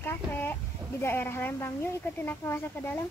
Kafe di daerah Lembang. Yuk ikutin aku masuk ke dalam.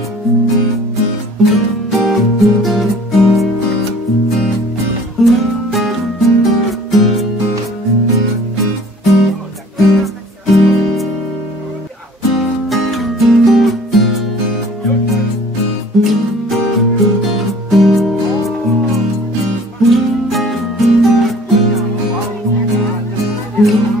Mm-hmm.